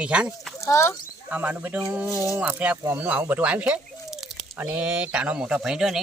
વિશાન હા. આ મારું બધું આપણે આ કોમનું આવું બધું આવ્યું છે. અને તાનો મોટો ભાઈ રહ્યો ને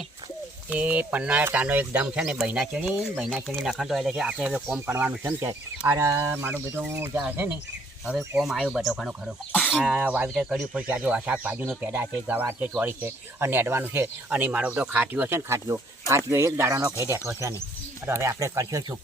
એ પન્ના તાનો એકદમ છે ને બહેના ચીણી બહેના ચીણી નાખતો એટલે છે આપણે હવે કોમ કરવાનું છે ને છે આ મારું બધું જ્યાં છે ને હવે કોમ આવ્યું બધો ઘણો ખરો. આ વાવેતર કર્યું પછી આ જો આ શાકભાજીનું પેડા છે ગવાર છે ચોળી છે અને નેડવાનું છે. અને મારો બધો ખાટીઓ છે ને ખાટીઓ ખાટીઓ એક દાડાનો ખાઈ બેઠો છે ને. હવે આપણે કરશું શું? જો-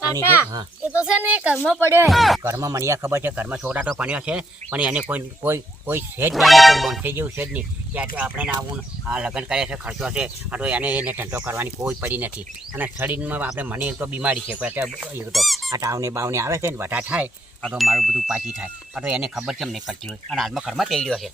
કાકા એ તો છે ને ઘરમાં પડ્યો હે મને ખબર છે ઘરમાં છોટા તો છે પણ એને કોઈ કોઈ કોઈ છે જ નહીં કોઈ જેવું છે જ નહીં. ત્યાં આપણે આવું આ લગ્ન કર્યા છે ખર્ચો છે તો એને એને ધંધો કરવાની કોઈ પડી નથી. અને શરીરમાં આપણે મને એક તો બીમારી છે એક તો આ તાવને બાવને આવે છે ને વધારે થાય આ તો મારું બધું પાછી થાય. આ તો એને ખબર કેમ નહીં પડતી હોય. અને હાલમાં ઘરમાં થઈ ગયો છે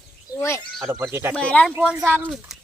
આ તો ફોન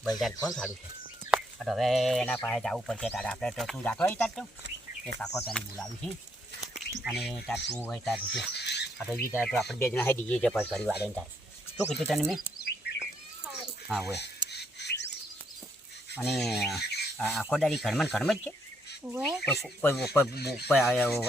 બજાર સારું છે. હવે એના પાસે જવું પડશે તારે. આપણે તો શું જાતો હોય તાર તો. એ કાકો તને બોલાવી છે અને તાર તું હોય તાર દીધું આ તો ઈ તાર તો આપણે બે જણા દીધી છે પછી કરી વાળે તાર. શું કીધું તને મેં? હા હોય અને આખો દાડી ઘરમાં ઘરમાં જ છે? કોઈ કોઈ કોઈ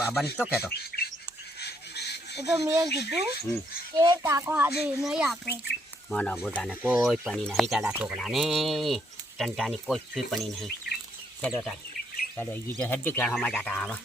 આબાને તો કહેતો? તો મેં કીધું કે કાકો હાથે નહીં આપે. મને ગોટાને કોઈ પણ નહીં તારા છોકરાને. ટંટાની કોઈ પણ નહીં. ચાલો તાર. ચાલો ઈ જે હજ કેળામાં જાતા આમાં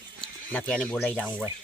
નક્કી એને બોલાઈ જાઉં હોય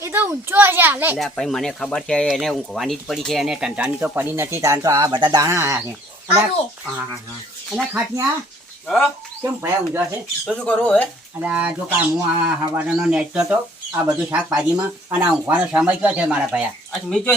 એ તો ઊંચો છે હાલે. એટલે ભાઈ મને ખબર છે એને ઊંઘવાની જ પડી છે એને ટંટાની તો પડી નથી તાર તો આ બધા દાણા આયા છે. હા હા હા. અને ખાટિયા હા? કેમ ભાઈ ઊંઘ્યા છે? તો શું કરું હવે? અને આ જો કામ હું આ હવાનો નેચતો હતો આ બધું શાકભાજીમાં અને આ ઊંઘવાનો સમય કયો છે મારા ભાઈ? મેં કે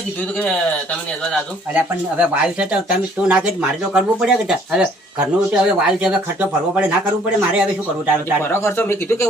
દાદુ અરે પણ હવે વાયુ છે તો તમે તું ના કે મારે તો કરવું પડે કે હવે ઘરનું તો હવે વાયુ છે હવે ખર્ચો ભરવો પડે ના કરવું પડે? મારે હવે શું કરવું તારું તારું? ખર્ચો મેં કીધું કે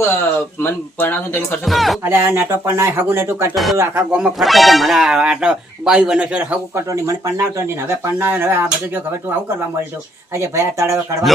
મન પરણાવું તમે ખર્ચો કરજો અરે આ નાટો પણ ના હગું નતું કરતો તો આખા ગામમાં ફરતો હતો. મારા આટલો વાયુ બનો છે હગું કરતો નહીં. મને પરણાવતો નહીં. હવે પરણાવે હવે આ બધું જો હવે તું આવું કરવા મળ્યું આજે ભાઈ તારે હવે કરવા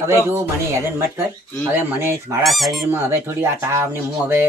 હવે જો મને હેરાન મત કર. હવે મને મારા શરીરમાં હવે થોડી આ તાવ ને હું હવે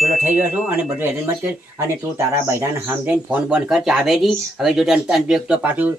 પેલો થઈ ગયો છું અને બધું એરેન્જમેન્ટ કરી અને તું તારા બૈરાને સમજાઈને ફોન બોન કર ચાવેરી હવે જો તને એક તો પાછું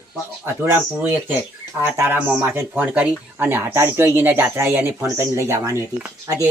અથુરામ પૂરું એક છે. આ તારા મોમાસે ફોન કરી અને હાટાડી જોઈ ગઈને જાત્રા એને ફોન કરીને લઈ જવાની હતી. આજે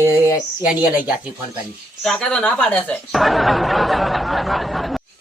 એની લઈ જાતી ફોન કરી કાકા તો ના પાડે છે.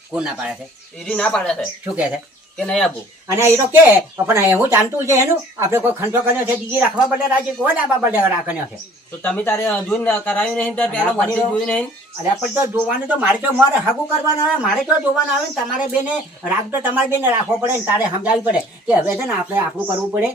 કોણ ના પાડે છે? એરી ના પાડે છે. શું કહે છે? કે નહીં આવું અને એ તો કે પણ એવું જાણતું છે એનું આપણે કોઈ ખંડો કર્યો છે બીજી રાખવા બદલે રાજ્ય કોઈ ના બદલે રાખ્યો છે. તો તમે તારે જોઈને કરાવ્યું નહીં પહેલા મને જોયું નહીં અરે પણ તો જોવાનું તો મારે તો મારે હગું કરવાનું આવે મારે તો જોવાનું આવે ને તમારે બેને રાખ તો તમારે બેને રાખવો પડે ને તારે સમજાવવી પડે કે હવે છે ને આપણે આપણું કરવું પડે.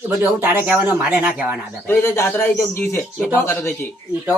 એ બધું એવું તારે કહેવાનું મારે ના કહેવાના તો આવે એ તો જાત્રા એ જી છે એ એ તો- એ તો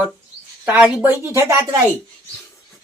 તારી બૈજી છે દાતરાઈ.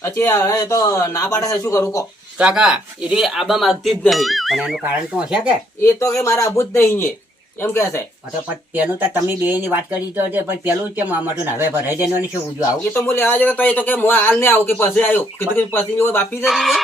પછી હવે તો ના પાડે શું કરું કો કાકા એ આબા માંગતી જ નહીં. પણ એનું કારણ શું હશે કે? એ તો કે મારા આબુ જ નહીં એમ કે છે. તો પેલું તો તમે બે ની વાત કરી તો પણ પેલું જ મામાટું હવે ભરાઈ દેવાનું શું ઉજવું આવું? એ તો હું લેવા જતો તો એ તો કે હું હાલ ને આવું કે પછી આવ્યો. કીધું કે પછી જો બાપી જતી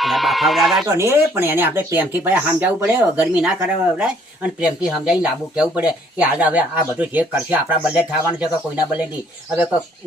અને દાદા તો નહીં પણ એને આપણે પ્રેમથી પછી સમજાવવું પડે ગરમી ના કરાવે અને પ્રેમથી સમજાવીને લાંબુ કેવું પડે કે હાલ હવે આ બધું જે કરશે આપણા બદલે થવાનું છે કે કોઈના બદલે નહીં હવે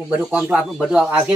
બધું કોમ તો આપણું બધું આવશે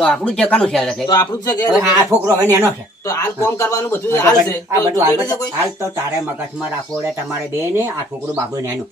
તો આપણું જ જવાનું છે તો આપણું જ છે કે આ છોકરો હવે એનો છે. તો હાલ કોમ કરવાનું બધું હાલ છે. આ બધું હાલ છે હાલ તો તારે મગજમાં રાખવું એટલે તમારે બે ને આ છોકરો બાબુ ને એનું.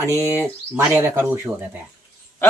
અને મારે હવે કરવું શું હવે ભાઈ?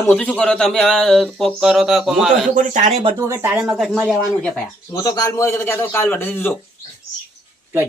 મોટું શું કરો? તમે કોક કરો તો કોમ હું તો આવે. શું કરું? તારે બધું હવે તારે મગજમાં લેવાનું છે ભાઈ. હું તો કાલ મોય કહેતો કહેતો કાલ વઢે દીધો. તો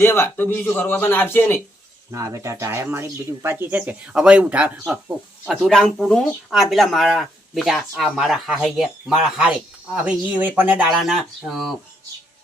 લેવા તો બીજું શું કરવું પણ આપશે નહીં. ના બેટા ટાયર મારી બીજી ઉપાચી છે કે? હવે ઉઠા. અતુરામ પૂરું આ પેલા મારા બેટા આ મારા હાહે મારા હારે. હવે એ પને દાડાના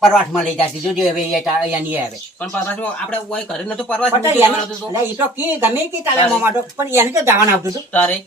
પરવાસમાં લઈ જતી જોજો હવે અહીંયા નહીં આવે. પણ પરવાસમાં આપણે કોઈ ઘરે નતું પરવાસ પણ તો? કે ગમે કે તારા મોંમાં પણ એને તો જવાનું આવતું હતું. તારે.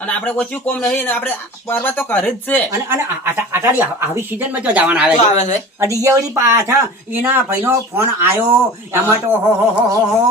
અને આપણે ઓછું કોમ નહીં આપણે પરવા તો કરે જ છે. અને અને આટાડી આવી સિઝનમાં જો જવાના આવે આવે છે? અને એ ઓલી પાછા એના ભાઈનો ફોન આવ્યો એમાં તો હો હો હો હો.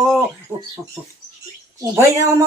ઉભાઈ આમ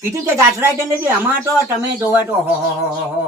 કીધું કે જાત્રા નથી આમાં તો તમે જોવા તો હો હો હો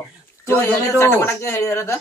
તો તમે તો.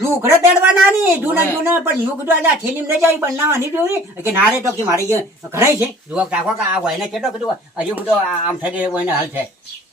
લુગડે પહેરવાના નહીં જૂના જૂના પણ યું કીધું એટલે થેલીમ લઈ જાય પણ ના નહીં જોઈ કે ના તો કે મારી જે ઘણાય છે. જુઓ કાકો કે આ કીધું હજુ આમ થઈ ગયું હાલ છે.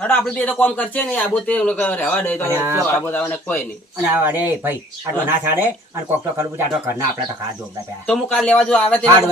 હેડો આપણે બે તો કોમ કરશે ને આબુ તે લોકો રહેવા દે તો આ- કોઈ નહીં. અને આ અરે ભાઈ આ તો ના છાડે અને કોક તો કરવું આ ઘરના આપણે તો ખા જો તો હું કાલ લેવા જો આવે તે હારું.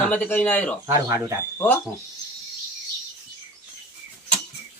ગમે કરીને આવ્યો સારું સારું તાર. હો હમ. જો તમે તાર હારું. કામ કરો અત્યારે. હું તો ફોન જોતા ઊંઝો ઊંઝો કાકા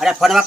અરે ફોનમાં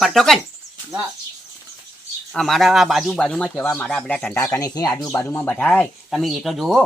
આ મારા આ બાજુ બાજુમાં કેવા મારા બધા ઠંડા કને છે આજુબાજુમાં બધાય. તમે એ તો જુઓ.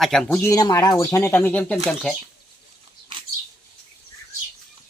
આ ચંપુજી ને મારા ઓળખાને તમે જેમ કેમ કેમ છે?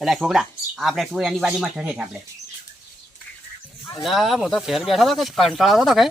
એટલે છોકરા આપણે તું એની બાજુમાં ઠરે છે આપણે. એટલે હું તો ઘેર બેઠો હતો કે કંટાળો હતો કે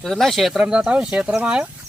તો એટલે ક્ષેત્રમાં જતા હોય ક્ષેત્રમાં આવ્યો.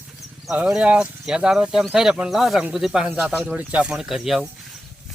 હવે આ કેદારો તેમ થઈ રહ્યા પણ લાવ રંગબુદી પાસે જતા હોય થોડી ચા પાણી કરી આવું.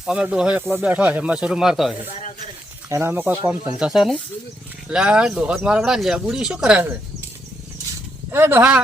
અમે ડોહો એકલો બેઠો છે મસૂરું મારતો હોય છે. એના અમે કોઈ કોમ ધંધો છે નહીં? એટલે આ ડોહો મારા બધા લેબુડી શું કરે છે? એ ડોહા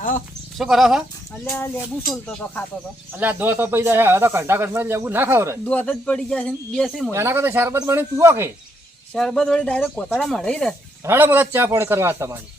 આવો. શું કરો છો? અલ્યા લેબુ સોલતો તો ખાતો તો. એટલે આ દો તો પડી જાય હવે તો ઘંટા ઘંટા લેબુ ના ખાવ દૂધ જ પડી ગયા છે બેસી મોય. એના કરતા શરબત બની પીવો કે? શરબત વળી ડાયરેક્ટ કોતારા મળી રહે રડો બધા ચા પણ કરવા તમારી.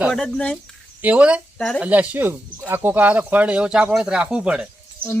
તો. ખોડ જ નહીં. એવો રે તારે? એટલે શું? આ કોકા ખોડ એવો ચા પડે રાખવું પડે.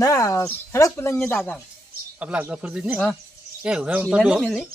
ના હડક પેલા દાદા આપલા ગફરદી ને? હા. એ હવે આમ તો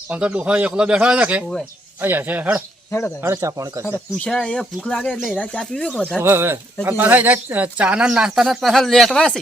આમ તો ડોહો એકલો બેઠો છે કે? ઓવે છે હડ. હેડો ચા પાણી કરશે. એ ભૂખ લાગે એટલે એરા ચા પીવી કે વધારે? પાછા ચા ના નાસ્તા ના પાછા લેટવા છે.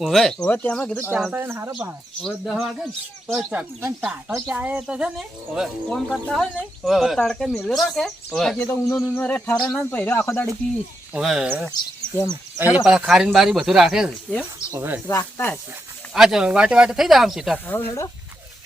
હવે? હવે તેમાં કીધું ચા તો એને હારો ભાવે. હવે 10 વાગે તો ચા. પણ ટાટો ચા તો છે ને હવે? ફોન કરતા હોય ને તો તડકે મેલ્યો રાખે. પછી તો ઉનો ઉનો રે ઠરે ના પહેર્યો આખો દાડી પી. હવે? કેમ એ પાછા ખારીન બારી બધું રાખે છે? એમ? હવે? રાખતા હશે. આજ વાટે વાટે થઈ જાય આમ સીધા. હવે હેડો.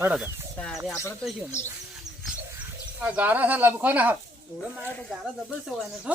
હેડો તો. તારે આપણે તો શું? આ ગારા છે લબખો ને હા મારે તો ગારા જબર હોય ને તો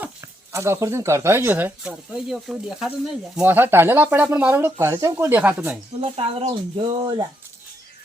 આ ગફરજી કરતો ગયો છે. કરતો જો કોઈ દેખાતું નહીં જાય મોસા ટાલેલા પડ્યા પણ મારો બધું કરે છે કોઈ દેખાતું નહીં? પેલો ટાવરો ઊંઝો લા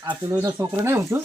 આ પેલો એનો છોકરો નહીં ઊંઝો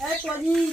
એ ટોજી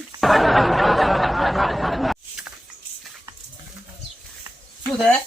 શું થાય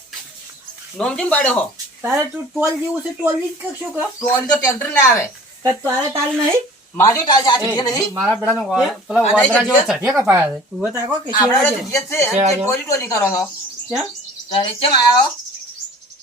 નોમ જેમ પાડ્યો હો? તારે તું ટોલ જેવું છે ટોલની કે શું કરો ટ્રોલી તો ટ્રેક્ટર લે આવે. કે તારે તાલ નહીં? માજો ટાલ છે જગ્યા એ, નહીં મારા બેટાનો નો પેલા વાદરા જેવો? ચઢિયા કપાયા છે. ઊભો તાકો કે આપણે જે છે કે અને ટોલી કરો છો. કેમ? તારે કેમ આયો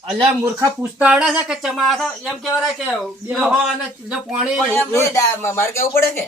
અલ્યા મૂર્ખા પૂછતા આવડે છે કે ચમા તો એમ કહેવાય કે બેહો અને જો પાણી પણ એમ નહીં દા- મ- મારે કેવું પડે કે?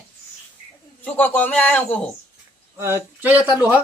શું કહો કોમે આયો હું ચો જોઈએ તાર ડોહા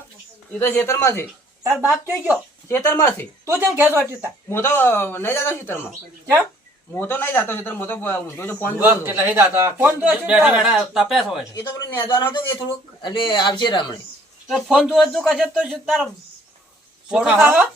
એ તો ખેતરમાં છે. તાર બાપ જોઈ ગયો? ખેતરમાં છે. તું કેમ ઘેર વાટી તા? હું તો નહીં જતો ખેતરમાં. કેમ? હું તો નહીં જતો તો હું તો ઊંધો જો ફોન ગપ કેટલા હી જાતો. ફોન તો શું બેઠા? બેઠા તપ્યા હોય છે એ તો પેલું નેદવાનું હતો એ થોડું એટલે આવશે રામણે. તો ફોન તો તું કશે તો શું તાર પોડો ખાવા?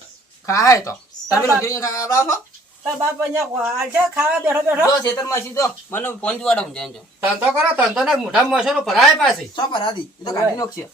ખાય તો. તમે તાર ને ખાવા આવો. તાર બાપ અહીંયા આલશે ખાવા બેઠો બેઠો. જો ખેતરમાં સીધો મને ફોન જોવાડો હું જાય જો. તો કરો ધંધો ના મોઢા મસરો ભરાય પાછી. સો ભરાદી એ તો કાઢી નાખશે.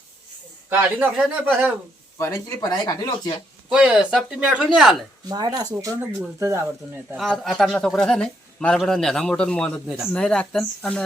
કાઢી નાખશે ને પાછા. પરેચલી પરાય કાઢી નાખશે? કોઈ સપટી મેઠું નહીં હાલે? મારા છોકરાને બોલતા જ આવડતું નહીં આ તારના છોકરા છે ને મારા બધા નેના મોટો મોન જ નહીં નહીં રાખતા અને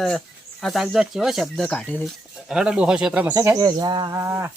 આ કેવો શબ્દ કાઢે છે? હેડો ડોહો ક્ષેત્રમાં છે કે? જા.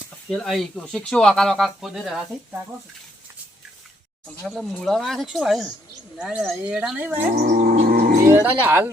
શિક્ષો ખોદી રહ્યા તાકો આપણે મૂળાવા શિક્ષો આવે ના ના, એડા નહીં ભાઈ. એડા લે હાલ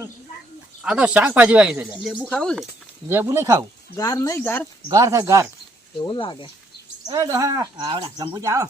આ તો શાકભાજી વાય છે લેબુ ખાવું છે? લેબુ નહીં ખાવું? ગાર નહીં ગાર. ગાર થાય ગાર. એવું લાગે. એ ડોહા આવડા શંભુ જાઓ.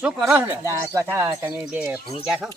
શું કરો છો? ચોથા તમે બે ભૂલી ગયા છો?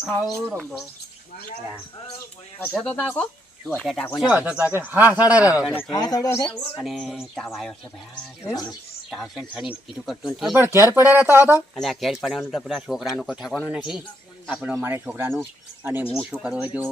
ખાવું રમતો અચ્છા તો તાકો? શું અત્યારે તાકો ને હતા તાકે? હા સાડા રહ્યા હા સાડા છે અને તાવ આવ્યો છે ભાઈ તાવ છે ને કીધું કરતું નથી. પણ ઘેર પડ્યા રહેતા હતા? અને આ ઘેર પડવાનું તો પેલા છોકરાનું કોઈ ઠેકાણું નથી. આપણો મારે છોકરાનું. અને હું શું કરું જો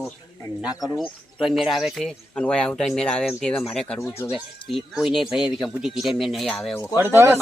ના કરું તોય મેળ આવે છે. અને હોય આવું તોય મેળ આવે એમ હવે મારે કરવું છું. હવે ઈ કોઈને ભાઈ એવી ચંપુજી કીધે મેં નહીં આવે એવો.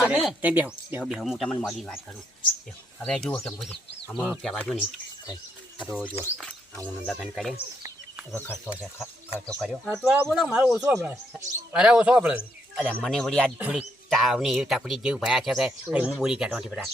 મારે તે બેહો બેહો બેહો હું તમને મોડી વાત કરું. હવે જુઓ ચંપુજી આમાં કહેવા જો નહીં. આ તો જુઓ. હું લગ્ન કરે હવે ખર્ચો છે ખર્ચો કર્યો. બોલો મારે ઓછો આપણે અરે ઓછો આપણે અરે મને વળી આજ થોડી તાવની એવી તકલીફ જેવું ભયા છે કે હું બોલી નથી બધા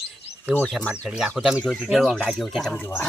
એવું છે મારું શરીર આખું તમે જોઈ કેવું આમ છે તમે જોવા.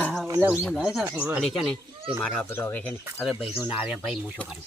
અને છે ને એ મારા બધો હવે છે ને હવે બૈરું ના આવે ભાઈ હું શું કરું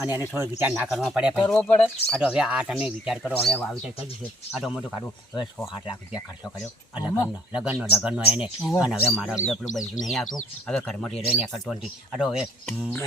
અને એને થોડો વિચાર ના કરવા પડે કરવો પડે. આ તો હવે આ તમે વિચાર કરો હવે આવી રીતે થઈ છે આ તો મોટું કાઢું. હવે સો આઠ લાખ રૂપિયા ખર્ચો કર્યો. આ લગ્નનો લગ્નનો લગ્નનો એને. અને હવે મારા બધું પેલું બૈરું નહીં આવતું હવે ઘરમાંથી રહીને કરતો નથી આ તો હવે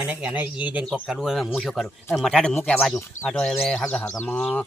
એને એને એ જઈને કોક કરવું હવે હું શું કરું. હવે મઠાડે મૂક્યા બાજુ. આ તો હવે હગ હગમાં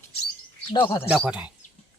ડખો થાય. ડખો થાય.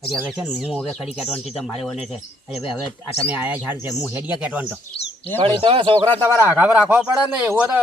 હજી હવે છે ને હું હવે કરી નથી તો મારે વને છે. હજી હવે હવે આ તમે આયા ઝાડ છે હું હેડિયા કહેતો તો. પણ એ તો છોકરા તમારા આઘામાં રાખવા પડે ને એવો તો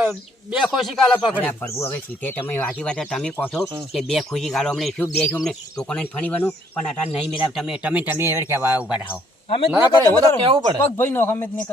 બે ખુશી કાલે પકડે. પ્રભુ હવે સીધે તમે વાંચી વાત તમે કહો છો કે બે ખુશી કાલો અમને શું બે શું અમને? તો કોને ફણી બનું પણ આટા નહીં મેળવ તમે તમે તમે હવે કહેવા ઊભા પડે. પગ ભાઈ નો અમિત ને નહીં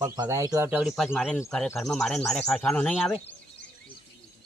પગ ભગાય તો આવડી પછી મારે ઘરમાં મારે મારે ખર્ચવાનો નહીં આવે?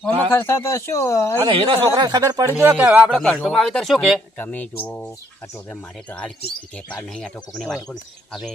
અમે ખર્ચા તો શું અને એના છોકરાને ખબર પડી અને કે આપણે કંટોમાં આવી ત્યારે શું કે? તમે- તમે જુઓ આ તો હવે મારે તો હાલ કીધે પાર નહીં આ તો કોકને વાત કરું. હવે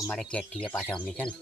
અમારે કેટીએ પાછા અમને છે ને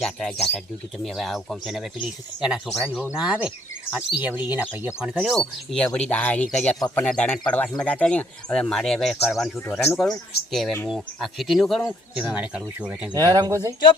જાત્રા જાત્રા જોયું તમે હવે આવું કહું છે ને હવે પેલી એના છોકરાની એવું ના આવે? અને એ વળી એના ભાઈએ ફોન કર્યો એ વળી દાણી કર્યા પપ્પાના દાણા પ્રવાસમાં જતા રહ્યા. હવે મારે હવે કરવાનું છું ઢોરાનું કરું કે હવે હું આ ખેતીનું કરું? કે હવે મારે કરવું છું હવે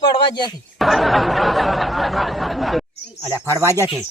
પડવા જ્યાંથી. એટલે ફરવા જ હવે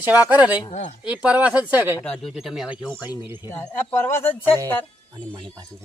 સેવા કરે ને એ પરવાસ જ છે કે? આ તો તમે હવે જેવું કરી મેળ્યું છે. આ પ્રવાસ જ છે તાર. અને મને પાછું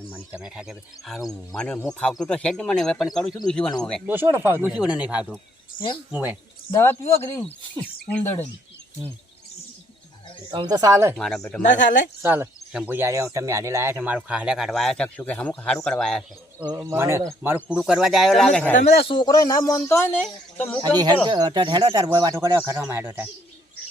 મને હું ફાવતું તો છે જ મને હવે પણ કરું છું દૂષીવાનું હવે. ડોશો ને ફાવતું દૂષીવાનું નહીં ફાવતું. એમ? હું દવા પીવો ગ્રીન ઉંદરની આમ તો ચાલે મારા બેટો ના ચાલે ચાલે શંભુ જ્યારે તમે આજે લાયા છે મારું ખાડા કાઢવા આવ્યા છે શું કે અમુક સારું કરવા આવ્યા છે? મને મારું પૂરું કરવા જ આવ્યો લાગે છે તમે છોકરો ના માનતો હોય ને તો હજી હેડો હેડો તાર બોય વાતો કરે ખરમાં હેડો તાર.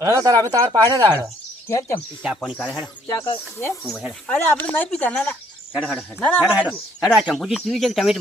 હેડો તાર અમે તાર પાસે જ આવ્યા કેમ ચમ ચા પાણી કરે હેડો. ચા કર હેડો. અરે આપણે નહીં પીતા ના ના. હેડો હેડો હેડો. ના, ના, હેડો હેડો. હેડો આ ચંપુજી પીવી છે કે તમે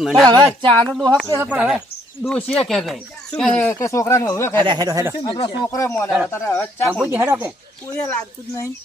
ચાનો ડોહક પણ હવે ડોશીએ કે નહીં? કે- કે છોકરાને હવે કે હેડો હેડો હેડો. આપણો છોકરો મોને હવે તારે ચા કોઈ હેડો કે? કોઈ લાગતું જ નહીં.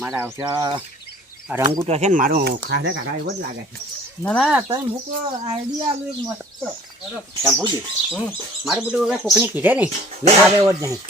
મારા આવશે. આ રંગુ તો છે ને મારું ખાસે કાઢવા એવો જ લાગે છે. ના ના તમે મૂકો આઈડિયા આલું એક મસ્ત. ચંપુજી હમ. મારે બધું હવે કોકની કીધે ને મેળ આવે એવો જ નહીં.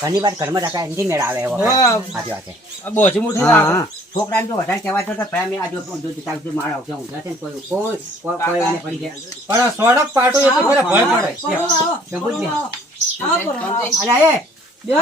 ઘણી વાર ઘરમાં રાખા એનથી મેળ આવે એવો સાચી વાત છે. આ બોજી મુઠ્ઠી હા, છોકરાને જો વધારે કહેવાતો તો પ્રેમ આ જો ચાલતું મારા આવશે હું છે કોઈ કોઈ કોઈ કોઈ એને પડી જાય. પણ આ સોડક પાટો એટલે ભય પડે. આવો. એ બેહો.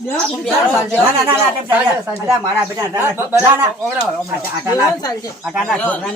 બેહો, બેહો. મારા બેટા ના, બેહો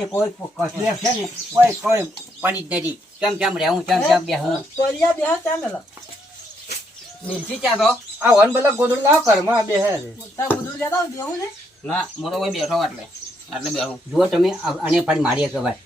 કોઈ કસલેફ છે ને કોઈ કોઈ પડી જ નથી. કેમ કેમ રહેવું કેમ કેમ બેહવું તોલિયા બેહો ત્યાં પેલા. મિર્ચી ચા તો. આ વન બલક ગોદડું લાવ ઘરમાં આ બે હે રે. તાર બધું લેતા આવો, ને? ના. હું કોઈ બેઠો એટલે. એટલે બેહું. જુઓ તમે આને પણ મારી કહેવાય કે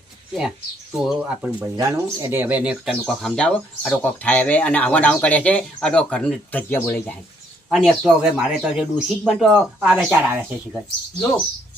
તો આપણું બૈરાનું એટલે હવે એને તમે કોક સમજાવો આ કોક થાય હવે અને આવા આવું કરે છે આ તો ઘરનું ધજ્યા બોલાઈ જાય. અને એક તો હવે મારે તો જે દૂષિત પણ તો આવે ચાર આવે છે શિખર. જો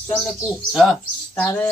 તમને હા? તારે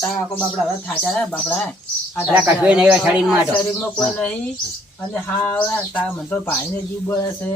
તારા આખો બાપડા હવે થાચા રે બાપડા? આ અલા, નહીં શરીરમાં શરીરમાં કોઈ નહીં. અને હા હવે તારા મને તો ભાઈને જીવ બોલે છે.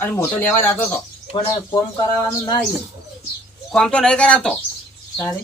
અને મોટો લેવા જતો હતો પણ કોમ કરાવવાનું ના આવ્યું કોમ તો નહીં કરાવતો. તારે?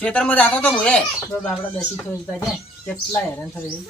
ખેતરમાં જાતો તો મુએ તો બાપડા બેસી થઈ જતા જાય. કેટલા હેરાન થઈ ગઈ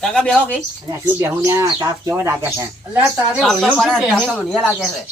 કાકા બેહો કે? અને શું બેહું ને આ? તાપ કેવો લાગે છે? અલ્યા તારે ઓયો તો પડે, તાપ મને લાગે છે.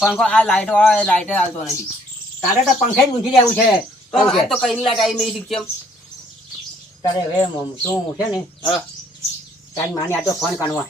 પંખો આ લાઈટ વાળા લાઈટ હાલતો નથી. તારે તો પંખે જ મૂકી દેવું છે. તો આ તો કઈ લાઈટ આવી નહીં શીખ છે તારે હવે મ- તું છે ને? હા. તારી માની આ તો ફોન કરવા.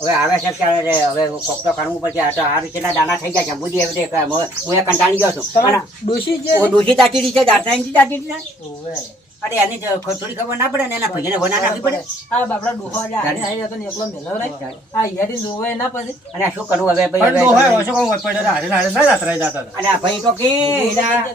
હવે આવે છે ત્યારે હવે કોક તો કરવું પડશે. આ તો આ રીતના દાણા થઈ ગયા છે. બુદ્ધિ એવી રીતે હું એ કંટાળી ગયો છું. અને ડોશી જે ઓ દૂષિત આટી રીતે દાંતરા ને અરે એની થોડી ખબર ના પડે ને એના ભાઈને વના નાખવી પડે. આ બાપડા ડોહા જે હારે હારે હતો ને એકલો મેલો રે આ હિયારી જોવે ના પછી. અને શું કરવું હવે પણ ભાઈ હવે ઓછો કોમ હોય, પણ હારે હારે ના જાત રહી. જાતા અને આ ભાઈ તો કે એના-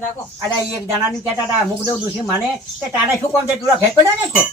અરે એક જણાની કહેતા હતા અમુક તો દૂષી માને કે તારે શું કોમ છે? તું ફેંક ને છે?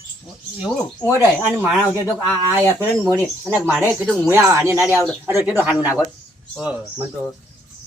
એવું ઓરે અને માણા છે તો આ આ એપ્રિલ મોડી અને મારે કીધું હું આ આને ના આવડો અરે કેટલું હાનું નાખો મને તો મને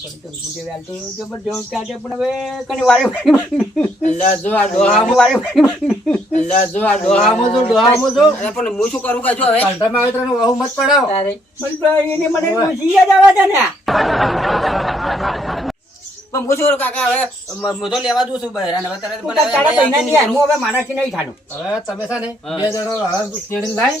પણ હું શું કાકા હવે મ- હું તો લેવા દઉં છું બહેરાને હવે તરત પણ તારા હવે બહેના ની હું હવે મારાથી નહીં થાનું હવે તમે છે ને બે જણો હવે તેડી લાઈ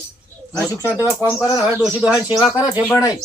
સુખ શાંતિ કામ કરે હવે ડોસી દોહાન સેવા કરે છે ભણાઈ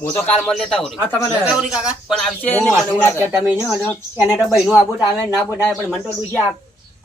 હું તો કાલમાં લેતા હોરી આ તમારે- લેતા હોરી કાકા પણ આવશે હું ને મને વાંચી નાખ કે તમે ને અને એને તો બહેનું આબુટ આવે ના બોટ પણ મને તો દુસી આ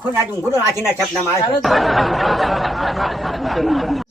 ના ઊંઘું તો નાખીને સપનામાં આવે ચાલો છે.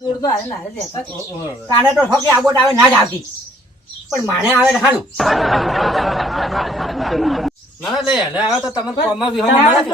દૂર તો હારે ના રે. કાને તો ઠોકી આબોટ આવે ના જ આવતી. પણ માને આવે તો ખાનું ના ના લે હવે તો તમે કોમમાં પણ આવ્યું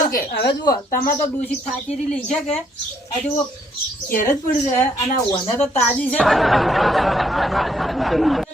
તો- કે? હવે જુઓ તમારે તો ડોશી થાચેરી લઈ છે કે? હજુ ઓ ઘેર જ પડી રહે અને ઓને તો તાજી છે.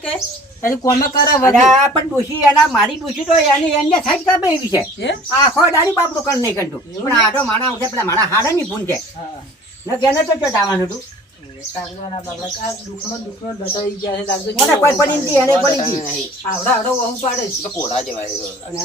કે? હજી કોમે કરે અને પણ ડોસી એના મારી ડોશી તો એની એને સાઈડ કાપે એવી છે? આખો ડાળી બાપડું કર નહીં કરતું પણ આટો માણા ઉઠે પેલા માણા હાડે ની ભૂન છે. ને કેને તો આવવાનું હતું. કાગવાના બાબલા આ દુઃખમાં દુઃખમાં બતાવી ગયા છે. લાગતો મને કોઈ પડી નથી એને પડી હતી આવડા આવડો વહુ પાડે છે. તો કોળા એ તો. અને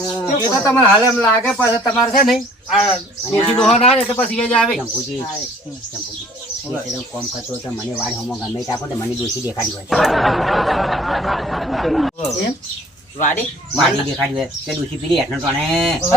એ તો તમારે હાલ એમ લાગે પછી તમારે છે નહીં? આ ના એટલે પછી એ જ આવે. ચંપુજી ચંપુજી કોમ કરતો હતો મને વાળ હમો ગમે તે આપો તો મને દોષી દેખાડી હોય. એમ? વાડી? મારી દેખાડી હોય કે પીડી હેઠળ ટોણે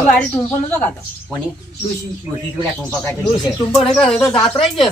વાડી ટૂંપો નતો ખાતો? કોની? ડૂસી દોષી જોડે કોમ પકાય ડોશી ટુંબો ને કરે તો જાત્રા જશે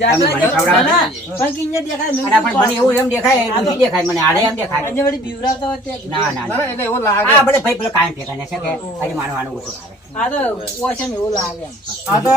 તમે મને ખવડાવો ના, પણ કે દેખાય મેં પણ મને એવું એમ દેખાય દોષી દેખાય મને આડે એમ દેખાય. અહીંયા વળી બીવરાવતા હોય ના ના ના એટલે આ લાગે ભાઈ પેલો કાયમ ફેંકાને છે કે આજે માનવાનું ઓછું આવે. આ તો ઓછે એવું લાગે આ તો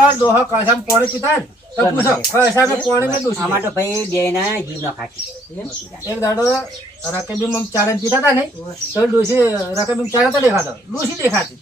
પાણી પીતા આમાં તો ભાઈ બે ના જીવ નો ખાતી એક દાડો રકેબી માં ચારે પીતા હતા ને તો ડોસી રકેબી ચારે તો દેખાતો. ડોસી દેખાતી.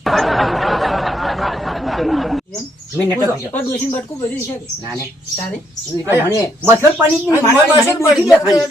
એમ? મેં નતો પૂછો. પીધો પણ ડોશીને બટકું ભરી છે ના ને. તારે? તો મસૂર પડી જ મારા મોય પડી દોષી છે દેખાય.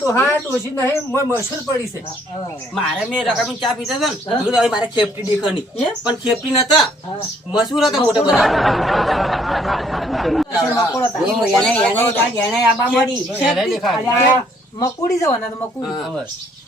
નહીં મોય મસૂર પડી છે. મારે મેં રકાબી ચા પીતા હતા ને હવે મારે ખેપટી દેખાની પણ ખેપટી નતા હા. મસૂર હતા મોટા બધા. એને એને એને આબા મળી. મકુડી જવાના તો મકુડી. હા. હવે.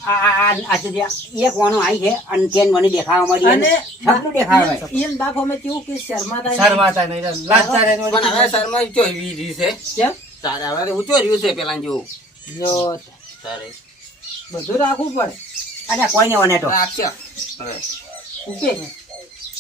આ આ આ આ તો જે એક વાનો આવી છે અને તેન મને દેખાવા મળી અને અને સપનું દેખાવે ઈયન બાપ અમે કેવું કે શર્માતા નહીં. નહીં. લાજતા રહે પણ હવે શર્મા ઊંચો વી છે કેમ? તારે હવે ઊંચો રહ્યું છે પેલા જેવું. જો તારે. બધું રાખવું પડે. અલ્યા કોઈને વને તો. રાખશો હવે. ઉપે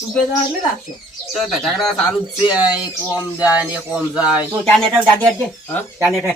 ઉપે તો એટલે રાખશો તો ધટાકડા ચાલુ જ છે. એક ઓમ જાય ને એક ઓમ જાય. તું ચાને તો દાદી હટજે હા? ચાને તો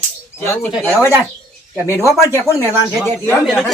હવે હોય જા. કે મેળવો પણ છે કોણ મહેમાન છે? બેઠા?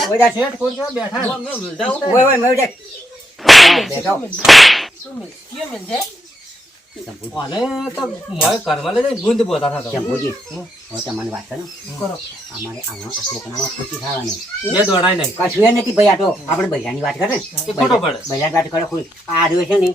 જા. બેઠા મેળ. બેઠો. શું છે? તો મોય ગુંદ બોતા તમને વાત કરો. કરો. અમારે આમાં છોકરામાં ખુશી થવાની. બે દોડાય નહીં. કશું એ નથી ભાઈ આ તો આપણે ભૈયાની વાત કરે ને. ખોટો પડે. બૈરાની વાત કરે કોઈ આ રહ્યો છે ને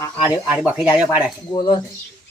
આ- આરે આરે બખી જાય પાડે છે. ગોલો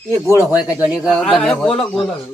એ ગોળ હોય કે જોને કે બોલો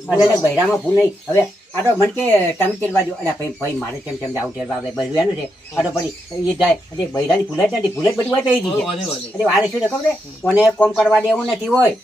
અને એટલે ભૂલ નહીં. હવે આ તો મને કે તમે તેલવા જો અલ્યા ભાઈ ભાઈ મારે કેમ કેમ જાવું તેલવા આવે એનું છે. આ તો પછી એ જાય એટલે બૈરાની ભૂલે જ નથી ભૂલે જ બધું હોય ઓને ઓને. એટલે વારે શું ખબર? કોને કોમ કરવા દેવું નથી હોય.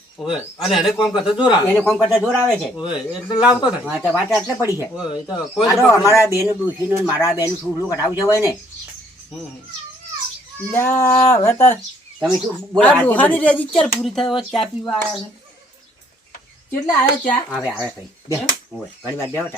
અને એને કોમ કરતો જોર આવે. એને કોમ કરતા જોર આવે છે. એટલે લાવતો નહીં હા તો વાત એટલે પડી છે. ઓવે, એ તો કોઈ આ ને તો અમારા બેનું ડૂસીનું મારા બેનું શું કઢાવું છે હોય ને? હમ. હવે તાર તમે શું બોલો હાથે રજિસ્ટર પૂરી થાય ચા પીવા આવ્યા છે. કેટલે આવ્યો ચા આવે આવે કઈ બે. હોય ઘણી વાર બેહો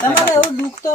તમારે એવું દુઃખ તો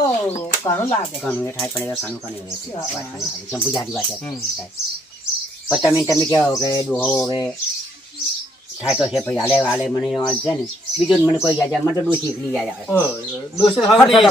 ઘણું લાગે. કાનું એ થાય પડે કાનું કાનું એ થાય. વાત ખાલી ખાલી. ચંપુ જાડી વાત થાય. પણ તમે તમે કહો કે ડોહો હવે થાય તો છે પછી હાલે હાલે મને છે ને. બીજું મને કોઈ યાદ મને તો ડોસી એકલી યાદ આવે. ડોસે.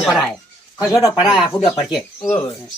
પરાય ખસોટો પરાય આખું ડફર છે.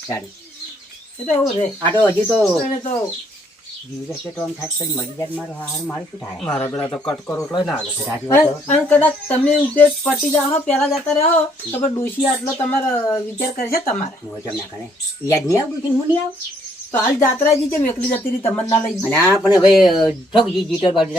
સારું. એ તો એવું રે આ તો હજી તો એને તો જીવ છે તો આમ થાય તો મરી જાય મારો હાર મારે શું થાય? મારા પેલા તો કટકો રોટલો ના હાલે અને કદાચ તમે ઉપેર પટી જાઓ હો, જતા રહો તો પણ ડોશી આટલો તમારે વિચાર કરે છે તમારે. હું કેમ ના કરે યાદ નહીં આવતું કે હું નહીં આવું? તો હાલ જાત્રાજી છે મેકલી જતી રહી તમને ના લઈ પણ હવે ઠોક જી બાજુ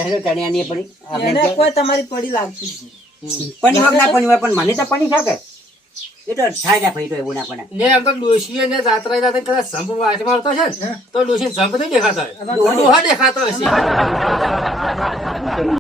પડી. એને કોઈ તમારી પડી લાગતી પણ ના પણ મને તો પડી શકે. એ તો થાય ના ભાઈ તો એવું ના પડે ને એમ તો ડોશીએ ને જાત્રા જાતે કદાચ સંપ વાંચમાં આવતો છે ને તો ડોશી સંપ નહીં દેખાતો હોય. ડોહા દેખાતો હશે.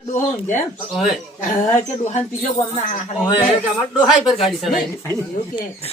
ડોહો ઊંઘે એમ? કે ડોહાને પીછો ગામના હાહારે. ઓવે, એટલે ડોહાઈ પર ગાડી ચડાવી. એવું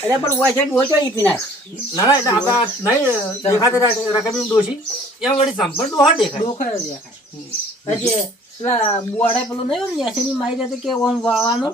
અરે પણ હોય છે હોય ઈ પીનાય ના ના એટલે આપણા નહીં દેખાતા રકમી ડોશી. એમ વળી સંપ ડોહા દેખાય. ડોખો દેખાય. હજી પેલા પેલું નહીં હોય ને જતી કે ઓમ વાળવાનો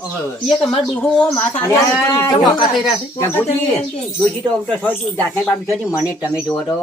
એ કે મારો ડોહો ઓમ હાથ અરે આગળ આ પડી ગયો. વખત થઈ રહ્યા છે. ત્યાં પૂછી દોષી તો તો સોચી જાતને બાપ સોચી મને તમે જોવો તો.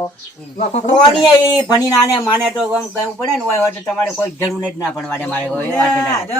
કોની એ ભણી નાને માને તો આમ કહેવું પડે ને હોય હોય તો તમારે કોઈ જરૂર નથી ના ભણવા દે મારે કોઈ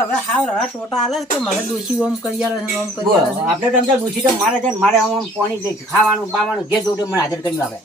હવે હાવ રવા ટોટા આલે કે મને ડોશી ઓમ કરી આલે ઓમ કરી આલે આપણે તો આમ તો દોષી તો મારે છે મારે આમ પાણી ખાવાનું પાવાનું જે જોડે મને હાજર કરી આવે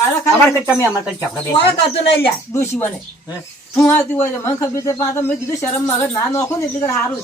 અમારે કઈ તમે અમારે કઈ ઝઘડો બે કોઈ નહીં લ્યા ડોશી બને હે? આવતી હોય મને ખબર છે પણ તો મેં કીધું શરમ મગજ ના નાખો ને એટલે સારું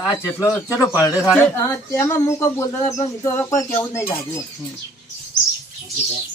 આ જેટલો ચેટલો પડે સારે તે- તેમાં હું કોઈ બોલતો હતો પણ હવે કોઈ કેવું નહીં જાજુ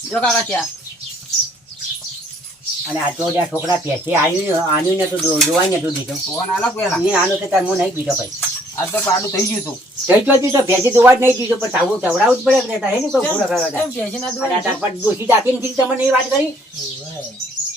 જો કાકા ત્યાં. અને આ તો છોકરા પેસી આવ્યું આનું ને તો જોવાય જોવાય નતું દીધું. ફોન આલો પેલા આનું તો તાર હું નહીં પીધો ભાઈ. આ તો પાડું થઈ ગયું તું. થઈ તો તો ભેંસી જોવા જ નહીં દીધું પણ તાવું ચવડાવવું જ પડે કે તારે ને કોઈ પૂરો કરવા કેમ ના અને દોવાય આ તાર પર દોષી દાખી નથી તમને એ વાત કરી?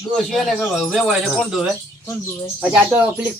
ડોશી એને હવે હોય એટલે કોણ દોવે કોણ દોવે પછી આ તો પેલી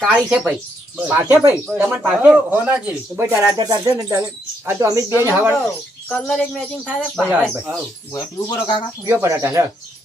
કાળી છે ભાઈ. પાછે ભાઈ? તમને બેટા રાતે તારશે ને આ તો અમિત બેન હવાર કલર એક મેચિંગ થાય ભાઈ કાકા.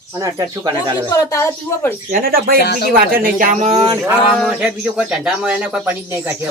અને અત્યારે શું કરે? તારે તારે પીવું પડશે. એને તો ભાઈ બીજી વાત નહીં ચામન ખાવામાં છે બીજું કોઈ ધંધામાં એને કોઈ પડી જ નહીં. કાઢી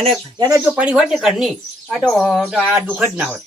એને એને જો પડી હોય ને ઘરની આ તો આ દુઃખ જ ના હોય.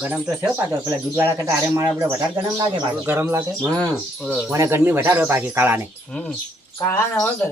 ગરમ તો છે પાછો પેલા દૂધવાળા કરતા આરે મારા વધારે ગરમ લાગે ગરમ લાગે? હમ મને ગરમી વધારે હોય પાછી કાળાને હમ. કાળા ના હોય.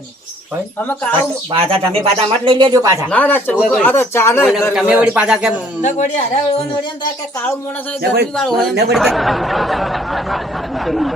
ભાઈ અમે કાળું પાછા તમે પાછા મત લઈ લેજો પાછા. ના ના આ તો ચાલે તમે વળી પાછા કેમ? ને વળી હારે વળી વળી એમ કે કાળું માણસ હોય, ગરમી વાળું હોય એમ. વળી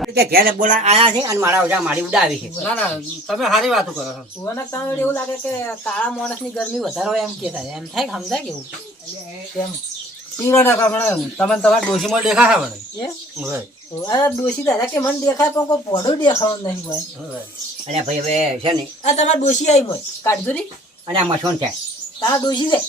કે- કે ઘેર બોલા આયા છે અને મારા ઓજા મારી ઉડાવી છે. ના ના તમે સારી વાતો કરો છો. એવું લાગે કે કાળા માણસની ગરમી વધારે હોય એમ કે થાય એમ થાય સમજાય કેવું કેમ પીરો ના કામણે તમે તમારા ડોશીમાં દેખા છે મને. એ હવે અરે ડોશી દાદા કે મને દેખાય પણ કોઈ પોડું દેખાવાનું નહીં હોય. અને ભાઈ હવે છે ને. આ તમારા ડોશી આવી હોય. કાઢજો રી અને આ મસોન છે? તારા ડોશી છે.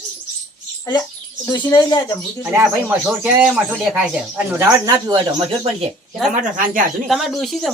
એટલે ડોશી નહીં લે જંબુજી અને આ ભાઈ મસોર છે મસોર દેખાય છે. અને નોધાવટ ના પીવો તો મસોર પણ છે. તમારે તો સાંજે હતું ને તમારે ડોશી છે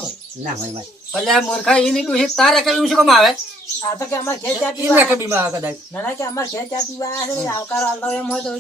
ના ભાઈ ભલે આ મૂર્ખા એની ડોશી તારે કઈ શું કામ આવે? આ તો કે અમારે ઘેર ચા પીવા. કે બીમાર કદાચ. ના ના કે અમારે ઘેર ચા પીવા આવ્યા છે ને આવકારો એમ હોય તો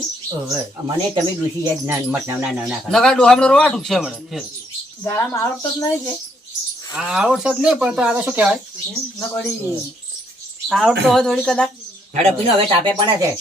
મને તમે ડૂસી જાય ના મત ના ના ના કરો. ડોહામણો રોવા ઢૂકશે મને ગાળામાં આવડતો જ નહીં છે. આ આવડશે જ નહીં પણ તો આ શું કહેવાય? હમ, ને આવડતો હોય થોડી કદાચ. હેડો નો હવે તાપે પડે છે.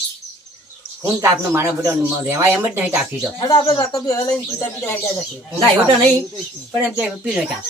ખૂન તાપનો મારા બધા રહેવાય એમ જ નહીં તાપથી તો. હવે તો આપણે રકબી હવે લઈને પીતા પીતા હેડ્યા જશે. ના એવું તો નહીં પણ એમ કે પીનો તાપ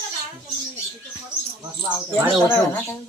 એને મારે તમે ઓછું. ના કહ્યું.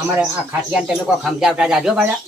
અમારે આ ખાટિયાને તમે કોઈ સમજાવતા જાજો પાછા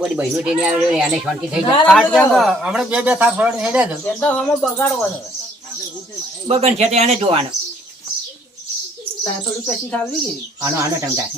બધી બહેનો તેની આવે એને શાંતિ થઈ જાય. હમણાં બે બે થાપ ફળ તો હમણાં બગાડવો બગન છે તે એને જોવાનો. થોડી પછી ખાવી ગઈ? આનો આનો ટમટા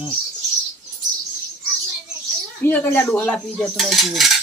પીએ કલ્યા ડોહલા પી જતો નહીં પીવું.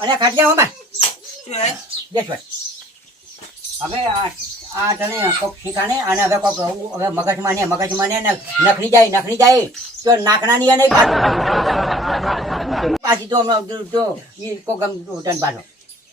અને ખાટિયા ભાઈ હવે આ તને કોક શીખાને અને હવે કોક હવે મગજમાં ને મગજમાં ને ને નખરી જાય નખરી જાય તો નાકણાની એ નહીં પાછી પાછી તો જો- એ કોક આમ તને પાછો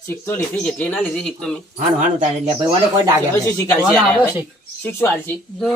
શીખતો લીધી જેટલી ના લીધી શીખતો મેં. હાનું હાનું તારે એટલે ભાઈ મને કોઈ ડાગે હવે શું શીખાડશે વાલા યાર આવે હવે? શીખ. શીખ. શું હાલશે જો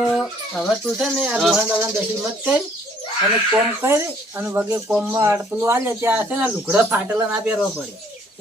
હવે તું છે ને આ દોહન દોહન દસી મત કરી. અને કોમ કરી અને વગે કોમમાં અડપલું આલે ત્યાં છે ને લુગડો ફાટેલો ના પહેરવો પડે.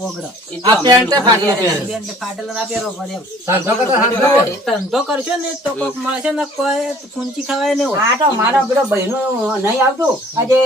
ઓગડો આ પેન્ટ લોકો પહેરે. બેન ફાટેલો ના પહેરવો પડે ધંધો કરતા ધંધો જો ધંધો કરશો ને તો કોક મળશે ને કોઈ ફૂંચી ખવાય નહીં હોય તો મારો બધો બહેનો નહીં આવતું. આજે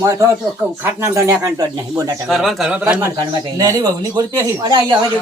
મોટો ખાટના તો નેકાણતો જ નહીં બોલા કરવાન કરવાન કરવાન કરવાન કઈ નેની ગોળ પહેરી. અરે અહીંયા હવે જો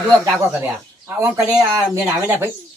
કર્યા. આ ઓમ કરે આ મેન આવેલા ભાઈ.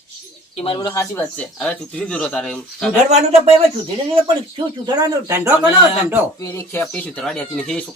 એ મારી બધું સાચી વાત છે. હવે ચૂંટણી દૂરો તારે સુધરવાનું તો ભાઈ ચૂંટણી નહીં પણ શું સુધરવાનો ધંધો કરો ધંધો. પેલી ખેપી સુધરવા દેતી નથી શું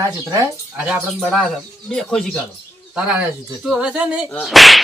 ના સુધરે આજે આપણે બનાવે છે. બે ખોજી કરો તારા આયા સુધરે તું હવે છે ને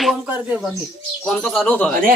કોમ કર દે વગી. કોમ તો કરો તો હવે. અરે.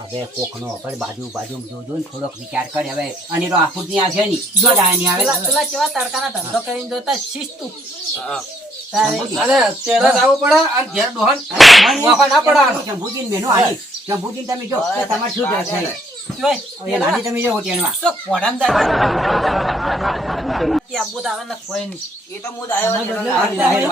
હવે કોકનો હવે બાજુ બાજુ જોજો ને થોડોક વિચાર કરે હવે. અને તો આફૂટની છે ની. જો ડાયની આવે. પેલા કેવા તડકાના ધંધો કરીને જોતા શિસ્તું હા. તારે અરે તેરા જવું પડે અને ઘેર ડોહન વાફા ના પડવાનું. શંભુજીને મેનો હાલી શંભુજીને તમે જો કે તમારે શું થાય છે જોઈ, હવે નાની તમે જો તેમાં તો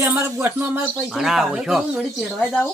ને અમારે અમારે પૈસા. તેડવાય જાવ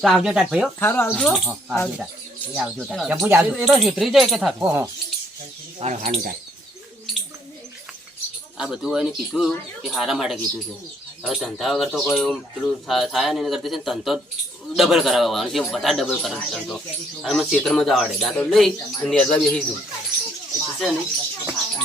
તો આવજો તાર ભાઈઓ. સારું આવજો. હા, હા, આવજો તાર. આવજો તાર. શંભુજી આવજો? એ તો સુધરી જાય કે થાય ઓહો. હારું હારું તાર. આ બધું એને કીધું કે હારા માટે કીધું છે. હવે ધંધા વગર તો કોઈ પેલું થાય ને એને કરતા છે ધંધો ડબલ કરાવવાનો છે. બધા ડબલ કરે છે ધંધો. અને મને ક્ષેત્રમાં જ આવડે દાંતો લઈ અને નેરવા બેસી દઉં છે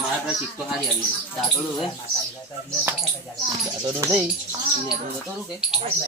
મારા પાસે સારી